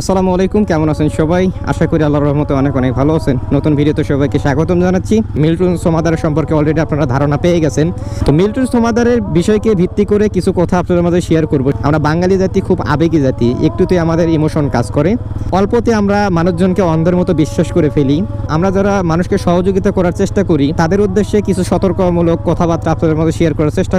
আসসালামু আলাইকুম, কেমন আছেন সবাই? আশা করি আল্লাহর রহমতে অনেক অনেক ভালো আছেন। নতুন ভিডিওতে সবাইকে স্বাগতম জানাচ্ছি। মিল্টন সোমাদারের সম্পর্কে অলরেডি আপনারা ধারণা পেয়ে গেছেন। তো মিল্টন সোমাদারের বিষয়কে ভিত্তি করে কিছু কথা আপনাদের মধ্যে শেয়ার করব। আমরা বাঙালি জাতি, খুব আবেগী জাতি, একটুতে আমাদের ইমোশন কাজ করে। অল্পতে আমরা মানুষজনকে অন্ধের মতো বিশ্বাস করে ফেলি। আমরা যারা মানুষকে সহযোগিতা করার চেষ্টা করি, তাদের উদ্দেশ্যে কিছু সতর্কমূলক কথাবার্তা আপনাদের মধ্যে শেয়ার করার চেষ্টা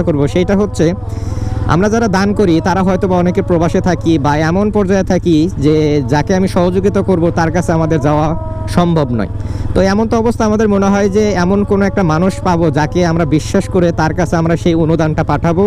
করব। সেইটা হচ্ছে আমরা যারা দান করি, তারা হয়তো বা অনেকে প্রবাসে থাকি বা এমন পর্যায়ে থাকি যে যাকে আমি সহযোগিতা করব, তার কাছে আমাদের যাওয়া সম্ভব নয়। তো এমন তো অবস্থা আমাদের মনে হয় যে এমন কোনো একটা মানুষ পাবো যাকে আমরা বিশ্বাস করে তার কাছে আমরা সেই অনুদানটা পাঠাবো।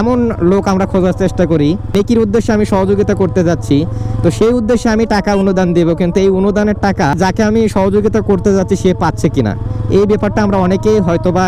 এমন লোক আমরা খোঁজার চেষ্টা করি। নেকির উদ্দেশ্যে আমি সহযোগিতা করতে যাচ্ছি। তো সেই উদ্দেশ্যে আমি টাকা অনুদান দেব, কিন্তু এই অনুদানের টাকা যাকে আমি সহযোগিতা করতে যাচ্ছি সে পাচ্ছে কিনা? এই ব্যাপারটা আমরা অনেকেই হয়তোবা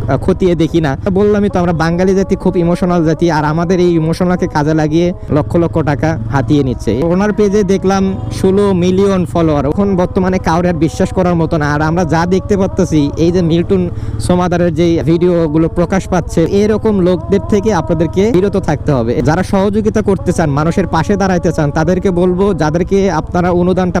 খতিয়ে দেখি না। বললামই তো, আমরা বাঙালি জাতি, খুব ইমোশনাল জাতি, আর আমাদের এই ইমোশনালকে কাজে লাগিয়ে লক্ষ লক্ষ টাকা হাতিয়ে নিচ্ছে। ওনার পেজে দেখলাম ষোলো মিলিয়ন ফলোয়ার এখন বর্তমানে কাউরে আর বিশ্বাস করার মতো না। আর আমরা যা দেখতে পাচ্তেছি এই যে মিল্টন সোমাদারের যে ভিডিওগুলো প্রকাশ পাচ্ছে, এরকম লোকদের থেকে আপনাদেরকে বিরত থাকতে হবে। যারা সহযোগিতা করতে চান, মানুষের পাশে দাঁড়াইতে চান, তাদেরকে বলব, যাদেরকে আপনারা অনুদানটা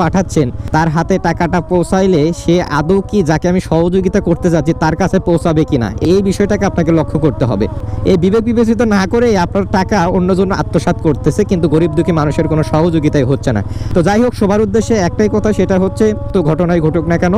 পাঠাচ্ছেন, তার হাতে টাকাটা পৌঁছাইলে সে আদৌ কি যাকে আমি সহযোগিতা করতে যাচ্ছি, তার কাছে পৌঁছাবে কিনা? এই বিষয়টাকে আপনাকে লক্ষ্য করতে হবে। এই বিবেক বিবেচিত না করে আপনার টাকা অন্যজন আত্মসাৎ করতেছে, কিন্তু গরিব দুঃখী মানুষের কোনো সহযোগিতাই হচ্ছে না। তো যাই হোক, সবার উদ্দেশ্যে একটাই কথা, সেটা হচ্ছে, তো ঘটনায় ঘটুক না কেন,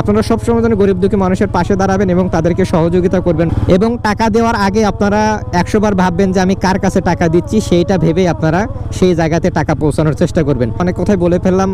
আপনারা সবসময় যেন গরিব দুঃখী মানুষের পাশে দাঁড়াবেন এবং তাদেরকে সহযোগিতা করবেন। এবং টাকা দেওয়ার আগে আপনারা একশোবার ভাববেন যে আমি কার কাছে টাকা দিচ্ছি, সেইটা ভেবেই আপনারা সেই জায়গাতে টাকা পৌঁছানোর চেষ্টা করবেন। অনেক কথাই বলে ফেললাম।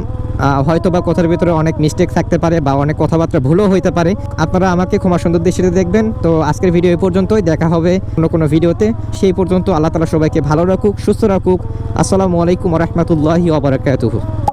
হয়তো বা কথার ভিতরে অনেক মিস্টেক থাকতে পারে বা অনেক কথাবার্তা ভুলও হইতে পারে। আপনারা আমাকে ক্ষমা সুন্দর দৃষ্টিতে দেখবেন। তো আজকের ভিডিও এই পর্যন্তই। দেখা হবে অন্য কোনো ভিডিওতে সেই পর্যন্ত আল্লাহ তালা সবাইকে ভালো রাখুক, সুস্থ রাখুক। আসসালামু আলাইকুম রহমতুল্লাহি ওবরাকাতুহু